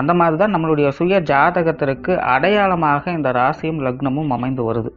அந்த மாதிரி தான் நம்மளுடைய சுய ஜாதகத்திற்கு அடையாளமாக இந்த ராசியும் லக்னமும் அமைந்து வருது.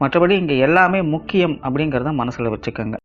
மற்றபடி இங்கே எல்லாமே முக்கியம் அப்படிங்கிறத மனசில் வச்சுக்கோங்க.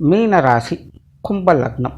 மீன ராசி கும்ப லக்னம்.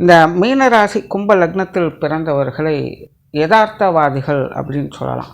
இந்த மீன ராசி கும்ப லக்னத்தில் பிறந்தவர்களை யதார்த்தவாதிகள் அப்படின்னு சொல்லலாம்.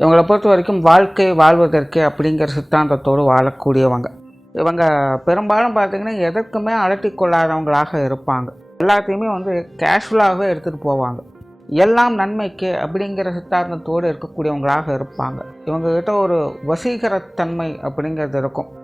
இவங்களை பொறுத்த வரைக்கும் வாழ்க்கை வாழ்வதற்கே அப்படிங்கிற சித்தாந்தத்தோடு வாழக்கூடியவங்க. இவங்க பெரும்பாலும் பார்த்திங்கன்னா எதற்குமே அலட்டிக்கொள்ளாதவங்களாக இருப்பாங்க. எல்லாத்தையுமே வந்து கேஷுவலாகவே எடுத்துகிட்டு போவாங்க. எல்லாம் நன்மைக்கு அப்படிங்கிற சித்தாந்தத்தோடு இருக்கக்கூடியவங்களாக இருப்பாங்க. இவங்கக்கிட்ட ஒரு வசீகரத்தன்மை அப்படிங்கிறது இருக்கும்.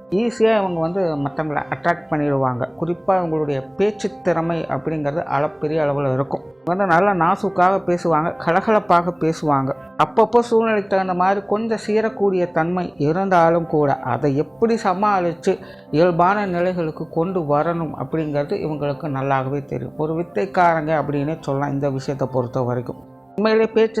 ஈஸியாக இவங்க வந்து மற்றவங்களை அட்ராக்ட் பண்ணிடுவாங்க. குறிப்பாக இவங்களுடைய பேச்சு திறமை அப்படிங்கிறது அளப்பெரிய அளவில் இருக்கும். வந்து நல்லா நாசுக்காக பேசுவாங்க கலகலப்பாக பேசுவாங்க. அப்பப்போ சூழ்நிலைக்கு தகுந்த மாதிரி கொஞ்சம் சீரக்கூடிய தன்மை இருந்தாலும் கூட அதை எப்படி சமாளித்து இயல்பான நிலைகளுக்கு கொண்டு வரணும் அப்படிங்கிறது இவங்களுக்கு நல்லாகவே தெரியும். ஒரு வித்தைக்காரங்க அப்படின்னே சொல்லலாம் இந்த விஷயத்தை பொறுத்த வரைக்கும். உண்மையிலே பேச்சு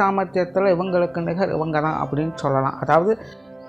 சாமர்த்தியத்தில் இவங்களுக்கு நிகர் இவங்க தான் அப்படின்னு சொல்லலாம். அதாவது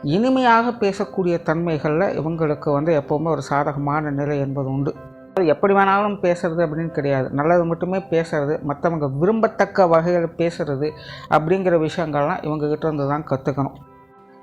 இனிமையாக பேசக்கூடிய தன்மைகளில் இவங்களுக்கு வந்து எப்போவுமே ஒரு சாதகமான நிலை என்பது உண்டு. அது எப்படி வேணாலும் பேசுறது அப்படின்னு கிடையாது. நல்லது மட்டுமே பேசுறது மற்றவங்க விரும்பத்தக்க வகையில் பேசுறது அப்படிங்கிற விஷயங்கள்லாம் இவங்ககிட்ட இருந்து தான் கற்றுக்கணும்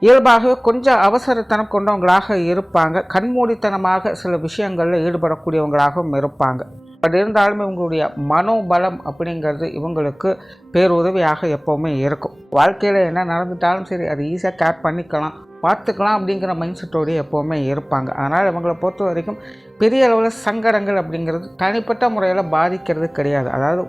இயல்பாகவே கொஞ்சம் அவசரத்தனம் கொண்டவங்களாக இருப்பாங்க. கண்மூடித்தனமாக சில விஷயங்களில் ஈடுபடக்கூடியவங்களாகவும் இருப்பாங்க. பட் இருந்தாலும் இவங்களுடைய மனோபலம் அப்படிங்கிறது இவங்களுக்கு பேருதவியாக எப்போவுமே இருக்கும். வாழ்க்கையில் என்ன நடந்துட்டாலும் சரி அது ஈஸியாக கேர் பண்ணிக்கலாம். பார்த்துக்கலாம் அப்படிங்கிற மைண்ட் செட்டோடய எப்போவுமே இருப்பாங்க. அதனால் இவங்களை பொறுத்த வரைக்கும் பெரிய அளவில் சங்கடங்கள் அப்படிங்கிறது தனிப்பட்ட முறையில் பாதிக்கிறது கிடையாது. அதாவது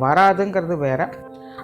வராதுங்கிறது வேறு.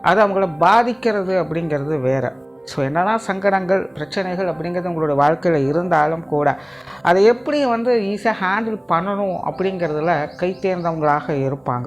அது அவங்கள பாதிக்கிறது அப்படிங்கிறது வேறு. ஸோ என்னதான் சங்கடங்கள் பிரச்சனைகள் அப்படிங்கிறது உங்களோட வாழ்க்கையில் இருந்தாலும் கூட அதை எப்படி வந்து ஈஸியாக ஹேண்டில் பண்ணணும் அப்படிங்கிறதுல கை தேர்ந்தவங்களாக இருப்பாங்க.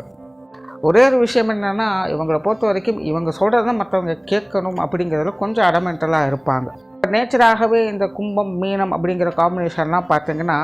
ஒரே ஒரு விஷயம் என்னென்னா இவங்களை பொறுத்த வரைக்கும் இவங்க சொல்கிறத மற்றவங்க கேட்கணும் அப்படிங்கிறதுல கொஞ்சம் அடமெண்டலாக இருப்பாங்க. நேச்சராகவே இந்த கும்பம் மீனம் அப்படிங்கிற காம்பினேஷன்லாம் பார்த்தீங்கன்னா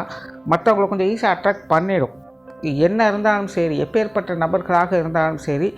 மற்றவங்களை கொஞ்சம் ஈஸியாக அட்ராக்ட் பண்ணிடும். என்ன இருந்தாலும் சரி எப்பேற்பட்ட நபர்களாக இருந்தாலும் சரி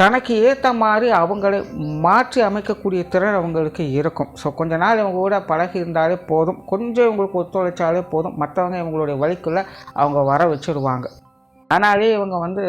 தனக்கு ஏற்ற மாதிரி அவங்களை மாற்றி அமைக்கக்கூடிய திறன் அவங்களுக்கு இருக்கும். ஸோ கொஞ்ச நாள் இவங்க கூட பழகி இருந்தாலே போதும். கொஞ்சம் இவங்களுக்கு ஒத்துழைச்சாலே போதும். மற்றவங்க இவங்களுடைய வழிக்குள்ளே அவங்க வர வச்சுருவாங்க. ஆனாலே இவங்க வந்து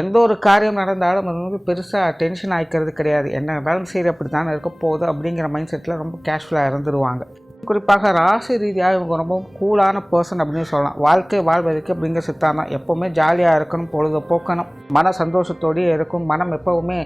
எந்த ஒரு காரியம் நடந்தாலும் அது வந்து பெருசாக டென்ஷன் ஆகிக்கிறது கிடையாது. என்ன இருந்தாலும் சரி அப்படி தானே இருக்க போகுது அப்படிங்கிற மைண்ட் செட்டில் ரொம்ப கேஷ்ஃபுல்லாக இருந்துருவாங்க. குறிப்பாக ராசி ரீதியாக இவங்க ரொம்ப கூலான பர்சன் அப்படின்னு சொல்லலாம். வாழ்க்கை வாழ்வதற்கு அப்படிங்கிற சித்தாந்தம் எப்போவுமே ஜாலியாக இருக்கணும் பொழுது போக்கணும் மன சந்தோஷத்தோடயே இருக்கும் மனம் எப்போவுமே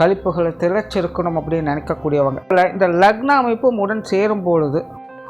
கழிப்புகளை திரைச்சிருக்கணும் அப்படின்னு நினைக்கக்கூடியவங்க. இந்த லக்ன அமைப்பும் உடன் சேரும் பொழுது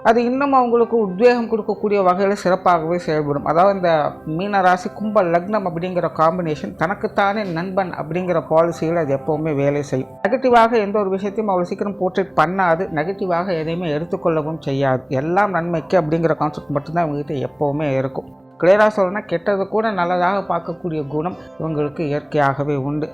அது இன்னும் அவங்களுக்கு உத்வேகம் கொடுக்கக்கூடிய வகையில் சிறப்பாகவே செயல்படும். அதாவது இந்த மீன ராசி கும்ப லக்னம் அப்படிங்கிற காம்பினேஷன் தனக்குத்தானே நண்பன் அப்படிங்கிற பாலிசியில் அது எப்போவுமே வேலை செய்யும். நெகட்டிவாக எந்த ஒரு விஷயத்தையும் அவ்வளோ சீக்கிரம் போர்ட்ரேட் பண்ணாது. நெகட்டிவாக எதையுமே எடுத்துக்கொள்ளவும் செய்யாது. எல்லாம் நன்மைக்கு அப்படிங்கிற கான்செப்ட் மட்டும்தான் இவங்ககிட்ட எப்போவுமே இருக்கும். கிளியராக சொல்லணும்னா கெட்டது கூட நல்லதாக பார்க்கக்கூடிய குணம் இவங்களுக்கு இயற்கையாகவே உண்டு.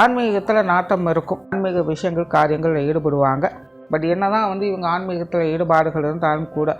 ஆன்மீகத்தில் நாட்டம் இருக்கும். ஆன்மீக விஷயங்கள் காரியங்களில் ஈடுபடுவாங்க. பட் என்ன தான் வந்து இவங்க ஆன்மீகத்தில் ஈடுபாடுகள் இருந்தாலும் கூட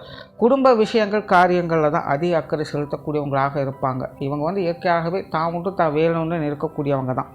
குடும்ப விஷயங்கள் காரியங்களில் தான் அதிக அக்கறை செலுத்தக்கூடியவங்களாக இருப்பாங்க. இவங்க வந்து இயற்கையாகவே தான் மட்டும் தான் வேணும்னு இருக்கக்கூடியவங்க தான்.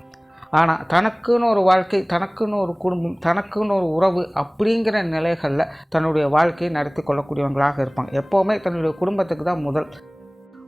ஆனால் தனக்குன்னு ஒரு வாழ்க்கை தனக்குன்னு ஒரு குடும்பம் தனக்குன்னு ஒரு உறவு அப்படிங்கிற நிலைகளில் தன்னுடைய வாழ்க்கையை நடத்தி கொள்ளக்கூடியவங்களாக இருப்பாங்க. எப்போவுமே தன்னுடைய குடும்பத்துக்கு தான் முதல்.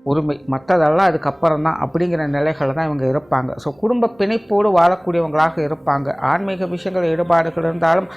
உரிமை. மற்றதெல்லாம் அதுக்கப்புறம் தான் அப்படிங்கிற நிலைகளில் தான் இவங்க இருப்பாங்க. ஸோ குடும்ப பிணைப்போடு வாழக்கூடியவங்களாக இருப்பாங்க. ஆன்மீக விஷயங்கள் ஈடுபாடுகள் இருந்தாலும்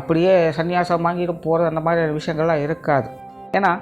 அப்படியே சன்னியாசம் வாங்கிட்டு போகிறது அந்த மாதிரியான விஷயங்கள்லாம் இருக்காது. ஏன்னா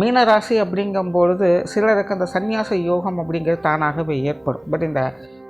மீனராசி அப்படிங்கும்பொழுது சிலருக்கு அந்த சன்னியாச யோகம் அப்படிங்கிறது தானாகவே ஏற்படும். பட் இந்த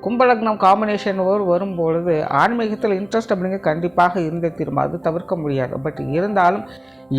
கும்பலக்னம் காம்பினேஷன் வரும்பொழுது ஆன்மீகத்தில் இன்ட்ரெஸ்ட் அப்படிங்கிறது கண்டிப்பாக இருந்தே திரும்ப அது தவிர்க்க முடியாது. பட் இருந்தாலும்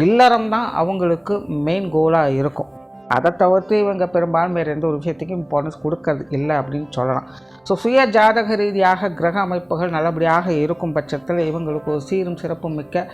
இல்லறம் தான் அவங்களுக்கு மெயின் கோலாக இருக்கும். அதை தவிர்த்து இவங்க பெரும்பாலும் வேறு எந்த ஒரு விஷயத்துக்கும் இம்பார்ட்டன்ஸ் கொடுக்கறது இல்லை அப்படின்னு சொல்லலாம். ஸோ சுய ஜாதக ரீதியாக கிரக அமைப்புகள் நல்லபடியாக இருக்கும் பட்சத்தில் இவங்களுக்கு ஒரு சீரும் சிறப்பும் மிக்க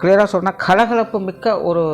கிளியராக சொன்னால் கலகலப்பு மிக்க ஒரு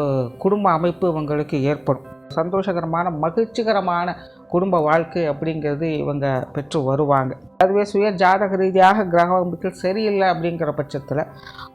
குடும்ப அமைப்பு இவங்களுக்கு ஏற்படும். சந்தோஷகரமான மகிழ்ச்சிகரமான குடும்ப வாழ்க்கை அப்படிங்கிறது இவங்க பெற்று வருவாங்க. அதுவே சுய ஜாதக ரீதியாக கிரகங்கள் சரியில்லை அப்படிங்கிற பட்சத்தில்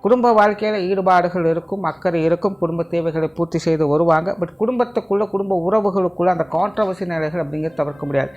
குடும்ப வாழ்க்கையில் ஈடுபாடுகள் இருக்கும் அக்கறை இருக்கும் குடும்ப தேவைகளை பூர்த்தி செய்து வருவாங்க. பட் குடும்பத்துக்குள்ளே குடும்ப உறவுகளுக்குள்ளே அந்த கான்ட்ரவர்சி நிலைகள் அப்படிங்கிறது தவிர்க்க முடியாது.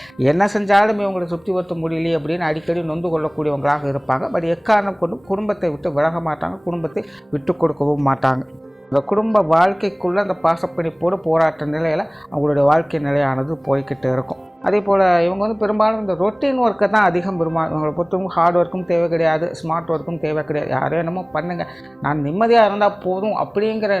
என்ன செஞ்சாலும் இவங்களை சுற்றி வருத்த முடியலையே அப்படின்னு அடிக்கடி நொந்து கொள்ளக்கூடியவங்களாக இருப்பாங்க. பட் எக்காரணம் கொண்டும் குடும்பத்தை விட்டு விலக மாட்டாங்க குடும்பத்தை விட்டு கொடுக்கவும் மாட்டாங்க. இந்த குடும்ப வாழ்க்கைக்குள்ளே அந்த பாசப்பிடிப்போடு போராட்ட நிலையில் அவங்களுடைய வாழ்க்கை நிலையானது போய்கிட்டு இருக்கும். அதே போல் இவங்க வந்து பெரும்பாலும் இந்த ரொட்டீன் ஒர்க்கை தான் அதிகம் விரும்புவாங்க. இவங்களை பொறுத்தவங்க ஹார்ட் ஒர்க்கும் தேவை கிடையாது ஸ்மார்ட் ஒர்க்கும் தேவை கிடையாது. யாரோ என்னமோ பண்ணுங்கள் நான் நிம்மதியாக இருந்தால் போதும் அப்படிங்கிற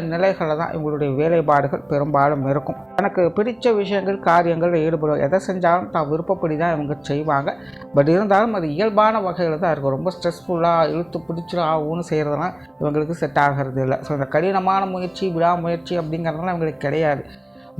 நிலைகளில் தான் இவங்களுடைய வேலைப்பாடுகள் பெரும்பாலும் இருக்கும். எனக்கு பிடித்த விஷயங்கள் காரியங்கள் ஈடுபடும் எதை செஞ்சாலும் தான் விருப்பப்படி தான் இவங்க செய்வாங்க. பட் இருந்தாலும் அது இயல்பான வகையில் தான் இருக்கும். ரொம்ப ஸ்ட்ரெஸ்ஃபுல்லாக இழுத்து பிடிச்சிடும் ஆகும்னு செய்கிறதெல்லாம் இவங்களுக்கு செட் ஆகிறது இல்லை ஸோ இந்த கடினமான முயற்சி விடாமுயற்சி அப்படிங்கிறதெல்லாம் இவங்களுக்கு கிடையாது.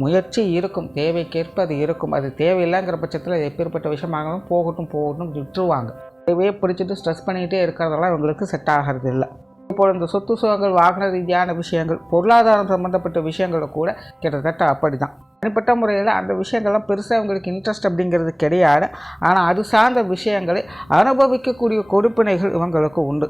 முயற்சி இருக்கும் தேவைக்கேற்ப அது இருக்கும். அது தேவையில்லைங்கிற பட்சத்தில் எப்பேற்பட்ட விஷயமாகவும் போகட்டும் போகட்டும் விட்டுருவாங்க. தேவையே பிடிச்சிட்டு ஸ்ட்ரெஸ் பண்ணிகிட்டே இருக்கிறதெல்லாம் இவங்களுக்கு செட் ஆகிறது இல்லை. இப்போ இந்த சொத்து சுகங்கள் வாகன ரீதியான விஷயங்கள் பொருளாதாரம் சம்மந்தப்பட்ட விஷயங்களை கூட கிட்டத்தட்ட அப்படி தான் தனிப்பட்ட முறையில் அந்த விஷயங்கள்லாம் பெருசாக அவங்களுக்கு இன்ட்ரெஸ்ட் அப்படிங்கிறது கிடையாது. ஆனால் அது சார்ந்த விஷயங்களை அனுபவிக்கக்கூடிய கொடுப்பினைகள் இவங்களுக்கு உண்டு.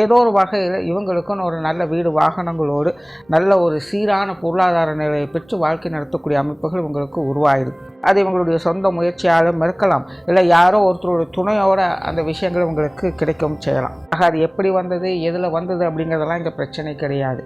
ஏதோ ஒரு வகையில் இவங்களுக்குன்னு ஒரு நல்ல வீடு வாகனங்களோடு நல்ல ஒரு சீரான பொருளாதார நிலையை பெற்று வாழ்க்கை நடத்தக்கூடிய அமைப்புகள் இவங்களுக்கு உருவாயிடுது அது இவங்களுடைய சொந்த முயற்சியாலும் இருக்கலாம். இல்லை யாரோ ஒருத்தருடைய துணையோட அந்த விஷயங்கள் உங்களுக்கு கிடைக்கவும் செய்யலாம். ஆக அது எப்படி வந்தது எதில் வந்தது அப்படிங்கிறதெல்லாம் இங்கே பிரச்சனை கிடையாது.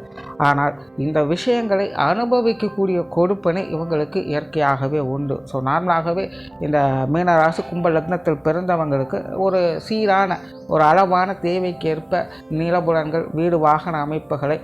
ஆனால் இந்த விஷயங்களை அனுபவிக்கக்கூடிய கொடுப்பனை இவங்களுக்கு இயற்கையாகவே உண்டு. ஸோ நார்மலாகவே இந்த மீனராசி கும்ப லக்னத்தில் பிறந்தவங்களுக்கு ஒரு சீரான ஒரு அளவான தேவைக்கேற்ப நிலபுலன்கள் வீடு வாகன அமைப்புகளை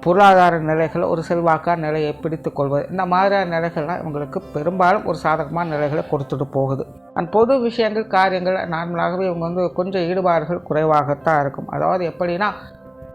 பொருளாதார நிலைகளை ஒரு செல்வாக்கான நிலையை பிடித்து கொள்வது. இந்த மாதிரியான நிலைகள்லாம் இவங்களுக்கு பெரும்பாலும் ஒரு சாதகமான நிலைகளை கொடுத்துட்டு போகுது. அண்ட் பொது விஷயங்கள் காரியங்கள் நார்மலாகவே இவங்க வந்து கொஞ்சம் ஈடுபாடுகள் குறைவாகத்தான் இருக்கும். அதாவது எப்படின்னா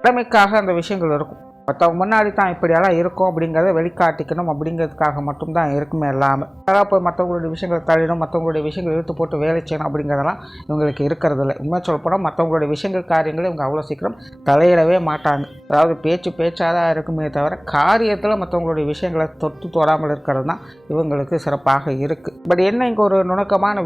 திறமைக்காக அந்த விஷயங்கள் இருக்கும். மற்றவங்க முன்னாடி தான் இப்படியெல்லாம் இருக்கும் அப்படிங்கிறத வெளிக்காட்டிக்கணும் அப்படிங்கிறதுக்காக மட்டும்தான் இருக்குமே எல்லாமே அதாவது போய் மற்றவங்களுடைய விஷயங்களை தள்ளிடும் மற்றவங்களுடைய விஷயங்கள் இழுத்து போட்டு வேலை செய்யணும் அப்படிங்கிறதெல்லாம் இவங்களுக்கு இருக்கிறது இல்லை உண்மை சொல்லப்போனால் மற்றவங்களுடைய விஷயங்கள் காரியங்களை இவங்க அவ்வளோ சீக்கிரம் தலையிடவே மாட்டாங்க. அதாவது பேச்சு பேச்சாக தான் இருக்குமே தவிர காரியத்தில் மற்றவங்களுடைய விஷயங்களை தொட்டு தொடாமல் இருக்கிறது தான் இவங்களுக்கு சிறப்பாக இருக்குது பட் என்ன இங்கே ஒரு நுணுக்கமான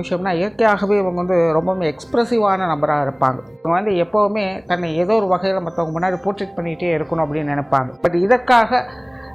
விஷயம்னா இயற்கையாகவே இவங்க வந்து ரொம்பவுமே எக்ஸ்ப்ரெசிவான நபராக இருப்பாங்க. இவங்க வந்து எப்போவுமே தன்னை ஏதோ ஒரு வகையில் மற்றவங்க முன்னாடி போர்ட்ரேட் பண்ணிகிட்டே இருக்கணும் அப்படின்னு நினைப்பாங்க. நினைப்பாங்க. பட் இதற்காக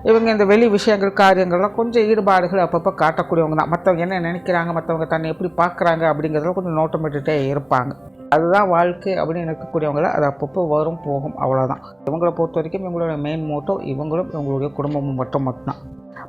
இவங்க இந்த வெளி விஷயங்கள் காரியங்கள்லாம் கொஞ்சம் ஈடுபாடுகள் அப்பப்போ காட்டக்கூடியவங்க தான். மற்றவங்க என்ன நினைக்கிறாங்க மற்றவங்க தன்னை எப்படி பார்க்குறாங்க அப்படிங்கிறதுல கொஞ்சம் நோட்டம் விட்டுட்டே இருப்பாங்க. அதுதான் வாழ்க்கை அப்படின்னு நினைக்கக்கூடியவங்கள அது அப்பப்போ வரும் போகும் அவ்வளோதான் இவங்களை பொறுத்த வரைக்கும் இவங்களோட மெயின் மோட்டோ இவங்களும் இவங்களுடைய குடும்பமும் மட்டும் மட்டும்தான்.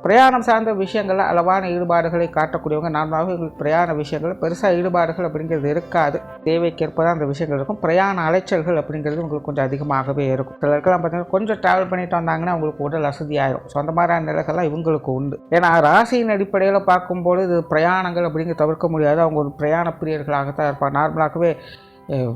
பிரயாணம் சார்ந்த விஷயங்களில் அளவான ஈடுபாடுகளை காட்டக்கூடியவங்க. நார்மலாகவே எங்களுக்கு பிரயாண விஷயங்கள் பெருசாக ஈடுபாடுகள் அப்படிங்கிறது இருக்காது. தேவைக்கேற்ப தான் அந்த விஷயங்கள் இருக்கும். பிரயாண அலைச்சல்கள் அப்படிங்கிறது உங்களுக்கு கொஞ்சம் அதிகமாகவே இருக்கும். சிலருக்கெல்லாம் பார்த்தீங்கன்னா கொஞ்சம் ட்ராவல் பண்ணிட்டு வந்தாங்கன்னா உங்களுக்கு உடல் வசதி ஸோ அந்த மாதிரியான நிலைகள்லாம் இவங்களுக்கு உண்டு. ஏன்னா ராசியின் அடிப்படையில் பார்க்கும்போது இது பிரயாணங்கள் அப்படிங்கிற தவிர்க்க முடியாது. அவங்க ஒரு பிரயாண பிரியர்களாகத்தான் இருப்பாங்க. நார்மலாகவே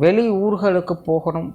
வெளி ஊர்களுக்கு போகணும்.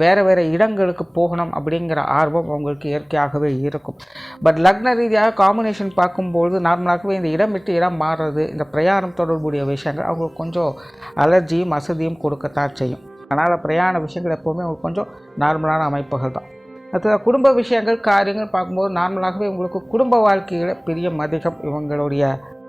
வேறு வேறு இடங்களுக்கு போகணும் அப்படிங்கிற ஆர்வம் அவங்களுக்கு இயற்கையாகவே இருக்கும். பட் லக்ன ரீதியாக காம்பினேஷன் பார்க்கும்பொழுது நார்மலாகவே இந்த இடம் விட்டு இடம் மாறுறது இந்த பிரயாணம் தொடர்புடைய விஷயங்கள் அவங்களுக்கு கொஞ்சம் அலர்ஜியும் அசதியும் கொடுக்கத்தான் செய்யும். அதனால் பிரயாண விஷயங்கள் எப்போவுமே அவங்களுக்கு கொஞ்சம் நார்மலான அமைப்புகள் தான். அடுத்தது குடும்ப விஷயங்கள் காரியங்கள் பார்க்கும்போது நார்மலாகவே உங்களுக்கு குடும்ப வாழ்க்கையில் பெரிய மதிகம் இவங்களுடைய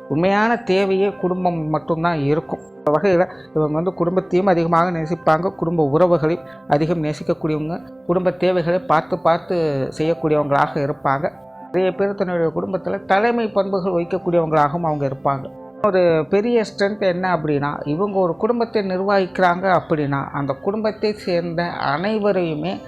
உண்மையான தேவையே குடும்பம் மட்டும்தான் இருக்கும். வகையில் இவங்க வந்து குடும்பத்தையும் அதிகமாக நேசிப்பாங்க. குடும்ப உறவுகளையும் அதிகம் நேசிக்கக்கூடியவங்க குடும்ப தேவைகளை பார்த்து பார்த்து செய்யக்கூடியவங்களாக இருப்பாங்க. நிறைய பேர் தன்னுடைய குடும்பத்தில் தலைமை பண்புகள் வைக்கக்கூடியவங்களாகவும் அவங்க இருப்பாங்க. ஒரு பெரிய ஸ்ட்ரென்த் என்ன அப்படின்னா இவங்க ஒரு குடும்பத்தை நிர்வகிக்கிறாங்க அப்படின்னா அந்த குடும்பத்தை சேர்ந்த அனைவரையுமே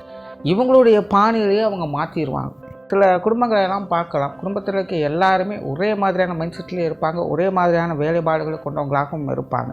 இவங்களுடைய பாணியிலேயே அவங்க மாற்றிடுவாங்க சில குடும்பங்களை எல்லாம் பார்க்கலாம். குடும்பத்தில் இருக்க எல்லாருமே ஒரே மாதிரியான மைண்ட் செட்லேயும் இருப்பாங்க. ஒரே மாதிரியான வேலைப்பாடுகளை கொண்டவங்களாகவும் இருப்பாங்க.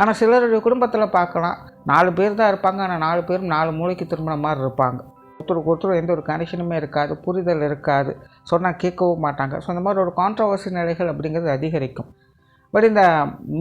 ஆனால் சிலருடைய குடும்பத்தில் பார்க்கலாம். நாலு பேர் தான் இருப்பாங்க. ஆனால் நாலு பேரும் நாலு மூளைக்கு திரும்பின மாதிரி இருப்பாங்க. ஒருத்தருக்கு ஒருத்தர் எந்த ஒரு கனெக்ஷனுமே இருக்காது. புரிதல் இருக்காது. சொன்னால் கேட்கவும் மாட்டாங்க. ஸோ இந்த மாதிரி ஒரு கான்ட்ரவர்சி நிலைகள் அப்படிங்கிறது அதிகரிக்கும். பட் இந்த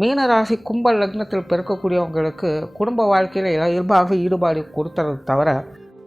மீன ராசி கும்ப லக்னத்தில் பிறக்கக்கூடியவங்களுக்கு குடும்ப வாழ்க்கையில் இயல்பாக ஈடுபாடு கொடுத்துறது தவிர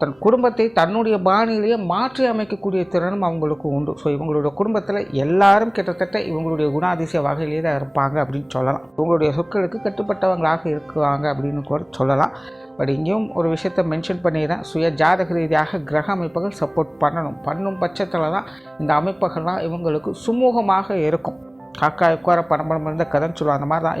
தன் குடும்பத்தை தன்னுடைய பாணியிலேயே மாற்றி அமைக்கக்கூடிய திறனும் அவங்களுக்கு உண்டு. ஸோ இவங்களுடைய குடும்பத்தில் எல்லாரும் கிட்டத்தட்ட இவங்களுடைய குணாதிசய வகையிலேயே தான் இருப்பாங்க அப்படின்னு சொல்லலாம். இவங்களுடைய சொற்களுக்கு கட்டுப்பட்டவங்களாக இருக்குவாங்க அப்படின்னு கூட சொல்லலாம். பட் இங்கேயும் ஒரு விஷயத்தை மென்ஷன் பண்ணிடுறேன் சுய ஜாதக ரீதியாக கிரக அமைப்புகள் சப்போர்ட் பண்ணணும். பண்ணும் பட்சத்தில் தான் இந்த அமைப்புகள்லாம் இவங்களுக்கு சுமூகமாக இருக்கும். காக்கா உட்கார படம் படம் இருந்த கதைன்னு சொல்லுவாங்க. அந்த மாதிரி தான்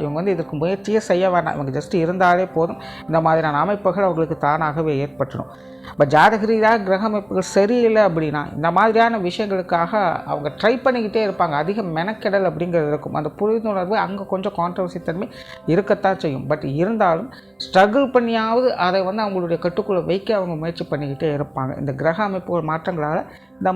இவங்க வந்து இதற்கு முயற்சியே செய்ய வேண்டாம் இவங்க ஜஸ்ட் இருந்தாலே போதும். இந்த மாதிரியான அமைப்புகள் அவங்களுக்கு தானாகவே ஏற்பட்டுடும். இப்போ ஜாதக ரீதியாக கிரக அமைப்புகள் சரியில்லை அப்படின்னா இந்த மாதிரியான விஷயங்களுக்காக அவங்க ட்ரை பண்ணிக்கிட்டே இருப்பாங்க. அதிக மெனக்கெடல் அப்படிங்கிறது இருக்கும். அந்த புரிந்துணர்வு அங்கே கொஞ்சம் கான்ட்ரவர்சி தன்மை இருக்கத்தான் செய்யும். பட் இருந்தாலும் ஸ்ட்ரகிள் பண்ணியாவது அதை வந்து அவங்களுடைய கட்டுக்குள்ளே வைக்க அவங்க முயற்சி பண்ணிக்கிட்டே இருப்பாங்க. இந்த கிரக அமைப்புகள் மாற்றங்களால் இந்த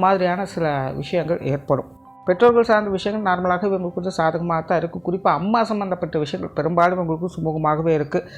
மாதிரியான சில விஷயங்கள் ஏற்படும். பெற்றோர்கள் சார்ந்த விஷயங்கள் நார்மலாக இவங்களுக்கு கொஞ்சம் சாதகமாக தான் இருக்குது. குறிப்பாக அம்மா சம்மந்தப்பட்ட விஷயங்கள் பெரும்பாலும் இவங்களுக்கு சுமூகமாகவே இருக்குது.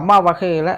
அம்மா வகையில்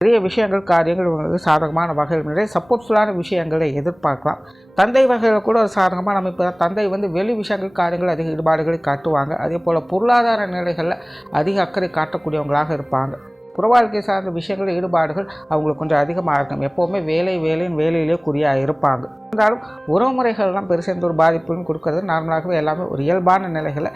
நிறைய விஷயங்கள் காரியங்கள் இவங்களுக்கு சாதகமான வகையில் நிறைய சப்போர்ட்ஃபுல்லான விஷயங்களை எதிர்பார்க்கலாம். தந்தை வகையில் கூட ஒரு சாதகமான அமைப்பு தான். தந்தை வந்து வெளி விஷயங்கள் காரியங்கள் அதிக ஈடுபாடுகளை காட்டுவாங்க. அதே போல் பொருளாதார நிலைகளில் அதிக அக்கறை காட்டக்கூடியவங்களாக இருப்பாங்க. புற வாழ்க்கை சார்ந்த விஷயங்கள் ஈடுபாடுகள் அவங்களுக்கு கொஞ்சம் அதிகமாக இருக்கும். எப்போவுமே வேலை வேலையின் வேலையிலே குறியாக இருப்பாங்க. இருந்தாலும் உறவுமுறைகள்லாம் பெருசு எந்த ஒரு பாதிப்புன்னு கொடுக்கறது நார்மலாகவே எல்லாமே ஒரு இயல்பான நிலைகளை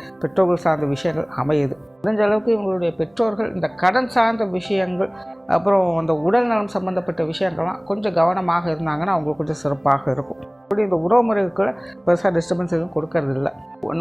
பெற்றோர்கள் சார்ந்த விஷயங்கள் அமையுது. முடிஞ்ச அளவுக்கு இவங்களுடைய பெற்றோர்கள் இந்த கடன் சார்ந்த விஷயங்கள் அப்புறம் அந்த உடல் நலம் சம்மந்தப்பட்ட விஷயங்கள்லாம் கொஞ்சம் கவனமாக இருந்தாங்கன்னா அவங்களுக்கு கொஞ்சம் சிறப்பாக இருக்கும். அப்படி இந்த உறவுமுறைகளுக்குள்ள பெருசாக டிஸ்டர்பன்ஸ் எதுவும் கொடுக்கறது இல்லை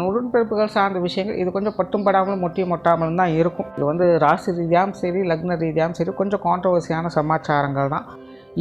உடன்பிறப்புகள் சார்ந்த விஷயங்கள் இது கொஞ்சம் பட்டும் படாமலும் மொட்டியும் மொட்டாமலும் தான் இருக்கும். இது வந்து ராசி ரீதியாகவும் சரி லக்ன ரீதியாகவும் சரி கொஞ்சம் கான்ட்ரவர்சியான சமாச்சாரங்கள் தான்.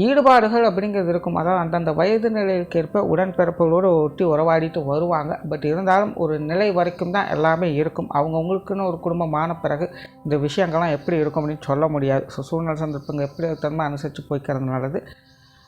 ஈடுபாடுகள் அப்படிங்கிறது இருக்கும். அதாவது அந்தந்த வயது நிலைக்கேற்ப உடன்பிறப்புகளோடு ஒட்டி உறவாடிட்டு வருவாங்க. பட் இருந்தாலும் ஒரு நிலை வரைக்கும் தான் எல்லாமே இருக்கும். அவங்கவுங்களுக்குன்னு ஒரு குடும்பமான பிறகு இந்த விஷயங்கள்லாம் எப்படி இருக்கும் அப்படின்னு சொல்ல முடியாது. ஸோ சூழ்நிலை சந்தர்ப்பங்கள் எப்படி தன்மை அனுசரித்து போய்க்கிறது நல்லது.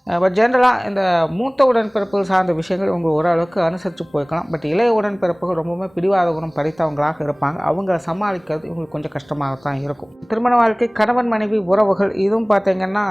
Uh, பட் ஜென்ரலாக இந்த மூத்த உடன்பிறப்புகள் சார்ந்த விஷயங்கள் இவங்க ஓரளவுக்கு அனுசரித்து போய்க்கலாம். பட் இளைய உடன்பிறப்புகள் ரொம்பவுமே பிடிவாத குணம் படைத்தவங்களாக இருப்பாங்க. அவங்கள சமாளிக்கிறது இவங்களுக்கு கொஞ்சம் கஷ்டமாக தான் இருக்கும். திருமண வாழ்க்கை கணவன் மனைவி உறவுகள் இதுவும் பார்த்தீங்கன்னா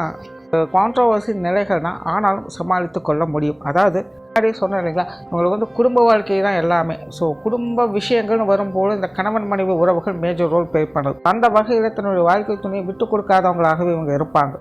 கான்ட்ரவர்சி நிலைகள் தான் ஆனாலும் சமாளித்து கொள்ள முடியும். அதாவது முன்னாடியே சொன்னேன் இல்லைங்களா உங்களுக்கு வந்து குடும்ப வாழ்க்கை தான் எல்லாமே. ஸோ குடும்ப விஷயங்கள்னு வரும்போது இந்த கணவன் மனைவி உறவுகள் மேஜர் ரோல் பிளே பண்ணுது. அந்த வகையில் தன்னுடைய வாழ்க்கை துணையை விட்டு கொடுக்காதவங்களாகவே இவங்க இருப்பாங்க.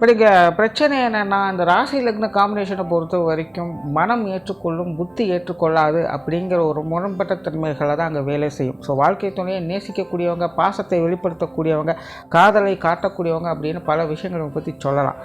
பட் இங்கே பிரச்சனை என்னென்னா இந்த ராசி லக்ன காம்பினேஷனை பொறுத்த வரைக்கும் மனம் ஏற்றுக்கொள்ளும் புத்தி ஏற்றுக்கொள்ளாது அப்படிங்கிற ஒரு முரண்பட்ட தன்மைகளை தான் அங்கே வேலை செய்யும். ஸோ வாழ்க்கை துணையை நேசிக்கக்கூடியவங்க பாசத்தை வெளிப்படுத்தக்கூடியவங்க காதலை காட்டக்கூடியவங்க அப்படின்னு பல விஷயங்களை பற்றி சொல்லலாம்.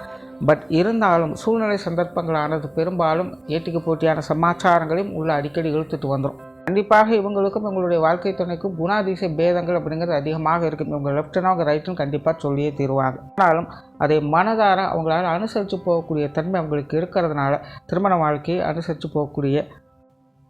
பட் இருந்தாலும் சூழ்நிலை சந்தர்ப்பங்களானது பெரும்பாலும் ஏட்டிக்கு போட்டியான சமாச்சாரங்களையும் உள்ள அடிக்கடி இழுத்துட்டு வந்துடும் கண்டிப்பாக இவங்களுக்கும் இவங்களுடைய வாழ்க்கை துணைக்கும் குணாதிசய பேதங்கள் அப்படிங்கிறது அதிகமாக இருக்கும். இவங்க லெஃப்ட்னா அவங்க ரைட்டுன்னு கண்டிப்பாக சொல்லியே தீருவாங்க. ஆனாலும் அதை மனதார அவங்களால அனுசரித்து போகக்கூடிய தன்மை அவங்களுக்கு இருக்கிறதுனால திருமண வாழ்க்கையை அனுசரித்து போகக்கூடிய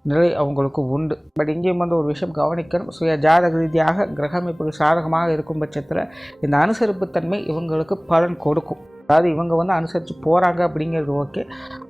நிலை அவங்களுக்கு உண்டு. பட் இங்கேயும் வந்து ஒரு விஷயம் கவனிக்கணும். சுய ஜாதக ரீதியாக கிரக சாதகமாக இருக்கும் பட்சத்தில் இந்த அனுசரிப்புத்தன்மை இவங்களுக்கு பலன் கொடுக்கும். அதாவது இவங்க வந்து அனுசரித்து போகிறாங்க அப்படிங்கிறது ஓகே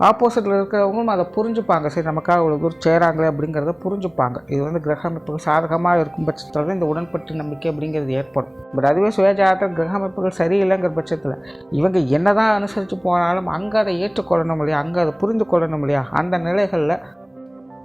ஆப்போசிட்டில் இருக்கிறவங்களும் அதை புரிஞ்சுப்பாங்க. சரி நமக்காக இவ்வளோ தூரம் சேராங்களே அப்படிங்கிறத புரிஞ்சுப்பாங்க. இது வந்து கிரக அமைப்புகள் சாதகமாக இருக்கும் பட்சத்தில் தான் இந்த உடன்பட்டு நம்பிக்கை அப்படிங்கிறது ஏற்படும். பட் அதுவே சுயஜாத கிரக அமைப்புகள் சரியில்லைங்கிற பட்சத்தில் இவங்க என்ன தான் அனுசரித்து போனாலும் அங்கே அதை ஏற்றுக்கொள்ளணும் இல்லையா? அங்கே அதை புரிந்து கொள்ளணும் இல்லையா? அந்த நிலைகளில்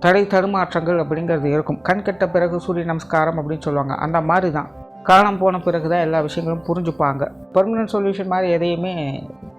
தடை தடுமாற்றங்கள் அப்படிங்கிறது இருக்கும். கண் கெட்ட பிறகு சூரிய நமஸ்காரம் அப்படின்னு சொல்லுவாங்க. அந்த மாதிரி தான் காலம் போன பிறகு தான் எல்லா விஷயங்களும் புரிஞ்சுப்பாங்க. பெர்மனன்ட் சொல்யூஷன் மாதிரி எதையுமே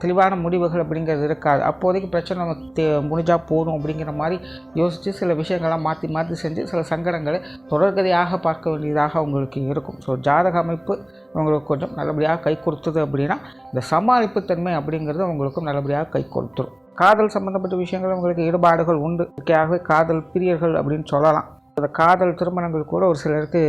தெளிவான முடிவுகள் அப்படிங்கிறது இருக்காது. அப்போதைக்கு பிரச்சனை நமக்கு தே முடிஞ்சால் போதும் அப்படிங்கிற மாதிரி யோசித்து சில விஷயங்கள்லாம் மாற்றி மாற்றி செஞ்சு சில சங்கடங்களை தொடர்கதையாக பார்க்க வேண்டியதாக அவங்களுக்கு இருக்கும். ஸோ ஜாதக அமைப்பு அவங்களுக்கு கொஞ்சம் நல்லபடியாக கை கொடுத்தது அப்படின்னா இந்த சமாளிப்பு தன்மை அப்படிங்கிறது அவங்களுக்கும் நல்லபடியாக கை கொடுத்துரும். காதல் சம்மந்தப்பட்ட விஷயங்கள் உங்களுக்கு ஈடுபாடுகள் உண்டு. இயற்கையாகவே காதல் பிரியர்கள் அப்படின்னு சொல்லலாம். அந்த காதல் திருமணங்கள் கூட ஒரு சிலருக்கு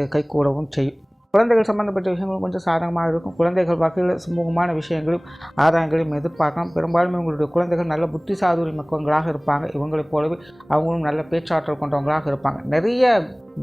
கைகூடவும் செய்யும். குழந்தைகள் சம்மந்தப்பட்ட விஷயங்கள் கொஞ்சம் சாதகமாக இருக்கும். குழந்தைகள் வகையில் சுமூகமான விஷயங்களும் ஆதாயங்களையும் எதிர்பார்க்கலாம். பெரும்பாலும் இவங்களுடைய குழந்தைகள் நல்ல புத்தி சாதுரி மக்கவங்களாக இருப்பாங்க. இவங்களைப் போலவே அவங்களும் நல்ல பேச்சாற்றல் கொண்டவங்களாக இருப்பாங்க. நிறைய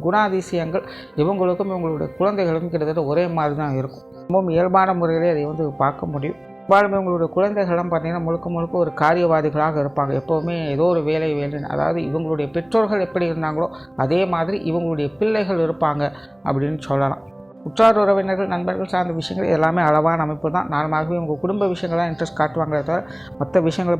குணாதிசயங்கள் இவங்களுக்கும் இவங்களுடைய குழந்தைகளுக்கும் கிட்டத்தட்ட ஒரே மாதிரி தான் இருக்கும். ரொம்பவும் இயல்பான முறையிலே அதை வந்து பார்க்க முடியும். பெரும்பாலும் இவங்களுடைய குழந்தைகள்லாம் பார்த்தீங்கன்னா முழுக்க முழுக்க ஒரு காரியவாதிகளாக இருப்பாங்க. எப்போவுமே ஏதோ ஒரு வேலை வேலைன்னு அதாவது இவங்களுடைய பெற்றோர்கள் எப்படி இருந்தாங்களோ அதே மாதிரி இவங்களுடைய பிள்ளைகள் இருப்பாங்க அப்படின்னு சொல்லலாம். உற்றார் உறவினர்கள் நண்பர்கள் சார்ந்த விஷயங்கள் எல்லாமே அளவான அமைப்பு தான். நார்மலாகவே உங்கள் குடும்ப விஷயங்கள் தான் இன்ட்ரெஸ்ட் காட்டுவாங்களே தவிர மற்ற விஷயங்களை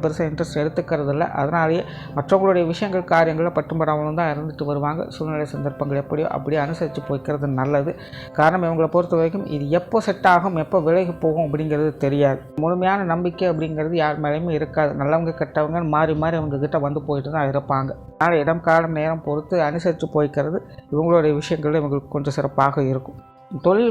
பெருசாக இன்ட்ரெஸ்ட் எடுத்துக்கிறது இல்லை. அதனாலேயே மற்றவங்களுடைய விஷயங்கள் காரியங்களில் பட்டுப்படாமலும் தான் இருந்துட்டு வருவாங்க. சூழ்நிலை சந்தர்ப்பங்கள் எப்படியோ அப்படியே அனுசரித்து போய்க்கிறது நல்லது. காரணம் இவங்களை பொறுத்த வரைக்கும் இது எப்போ செட் ஆகும் எப்போ விலகி போகும் அப்படிங்கிறது தெரியாது. முழுமையான நம்பிக்கை அப்படிங்கிறது யார் மேலேயுமே இருக்காது. நல்லவங்க கெட்டவங்க மாறி மாறி அவங்கக்கிட்ட வந்து போயிட்டு தான் இருப்பாங்க. அதனால் இடம் காலம் நேரம் பொறுத்து அனுசரித்து போய்க்கிறது இவங்களுடைய விஷயங்கள் இவங்களுக்கு கொஞ்சம் சிறப்பாக இருக்கும். தொழில்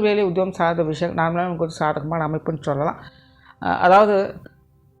வேலை உத்தியோகம் சார்ந்த விஷயம் நார்மலாக ஒரு சாதகமான அமைப்புன்னு சொல்லலாம். அதாவது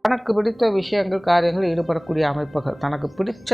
தனக்கு பிடித்த விஷயங்கள் காரியங்கள் ஈடுபடக்கூடிய அமைப்புகள் தனக்கு பிடித்த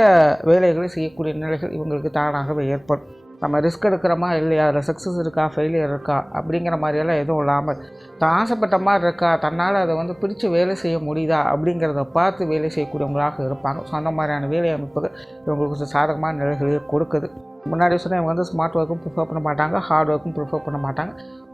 வேலைகளை செய்யக்கூடிய நிலைகள் இவங்களுக்கு தானாகவே ஏற்படும். நம்ம ரிஸ்க் எடுக்கிறோமா இல்லையா? அதில் சக்ஸஸ் இருக்கா? ஃபெயிலியர் இருக்கா? அப்படிங்கிற மாதிரியெல்லாம் எதுவும் இல்லாமல் தான் ஆசைப்பட்ட மாதிரி இருக்கா? தன்னால் அதை வந்து பிரித்து வேலை செய்ய முடியுதா? அப்படிங்கிறத பார்த்து வேலை செய்யக்கூடியவங்களாக இருப்பாங்க. ஸோ அந்த மாதிரியான வேலை அமைப்புகள் இவங்களுக்கு கொஞ்சம் சாதகமான நிலைகளையே கொடுக்குது. முன்னாடி சொன்ன இவங்க வந்து ஸ்மார்ட் ஒர்க்கும் ப்ரிஃபர் பண்ண மாட்டாங்க ஹார்ட் ஒர்க்கும் ப்ரிஃபர் பண்ண மாட்டாங்க.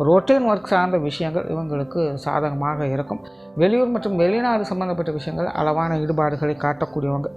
ரொட்டீன் ஒர்க் சார்ந்த விஷயங்கள் இவங்களுக்கு சாதகமாக இருக்கும். வெளியூர் மற்றும் வெளிநாடு சம்மந்தப்பட்ட விஷயங்கள் அளவான ஈடுபாடுகளை காட்டக்கூடியவங்க.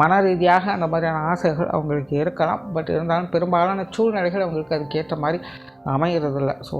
மன ரீதியாக அந்த மாதிரியான ஆசைகள் அவங்களுக்கு இருக்கலாம். பட் இருந்தாலும் பெரும்பாலான சூழ்நிலைகள் அவங்களுக்கு அதுக்கேற்ற மாதிரி அமைகிறதில்ல ஸோ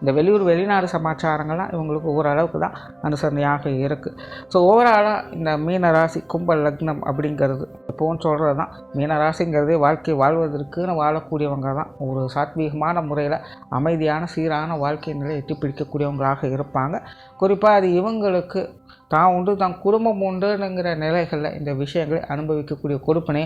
இந்த வெளியூர் வெளிநாடு சமாச்சாரங்கள்லாம் இவங்களுக்கு ஓரளவுக்கு தான் அனுசரணையாக இருக்குது ஸோ ஓவராலாக இந்த மீனராசி கும்ப லக்னம் அப்படிங்கிறது இப்போன்னு சொல்கிறது தான். மீனராசிங்கிறதே வாழ்க்கை வாழ்வதற்குன்னு வாழக்கூடியவங்க தான். ஒரு சாத்வீகமான முறையில் அமைதியான சீரான வாழ்க்கை நிலை எட்டி பிடிக்கக்கூடியவங்களாக இருப்பாங்க. குறிப்பாக அது இவங்களுக்கு தான் உண்டு தான் குடும்பம் உண்டுங்கிற நிலைகளில் இந்த விஷயங்களை அனுபவிக்கக்கூடிய கொடுப்பினை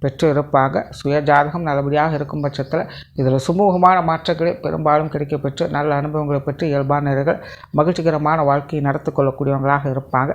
பெற்று இருப்பாங்க சுய ஜாதகம் நல்லபடியாக இருக்கும் பட்சத்தில் இதில் சுமூகமான மாற்றங்களை பெரும்பாலும் கிடைக்கப்பெற்று நல்ல அனுபவங்களை பெற்று இயல்பானவர்கள் மகிழ்ச்சிகரமான வாழ்க்கையை நடத்தி கொள்ளக்கூடியவங்களாக இருப்பாங்க.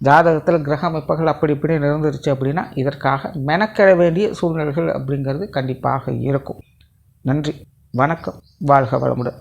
ஜாதகத்தில் கிரக அமைப்புகள் அப்படி இப்படி இருந்துருச்சு அப்படின்னா இதற்காக மெனக்கிட வேண்டிய சூழ்நிலைகள் அப்படிங்கிறது கண்டிப்பாக இருக்கும். நன்றி வணக்கம் வாழ்க வளமுடன்.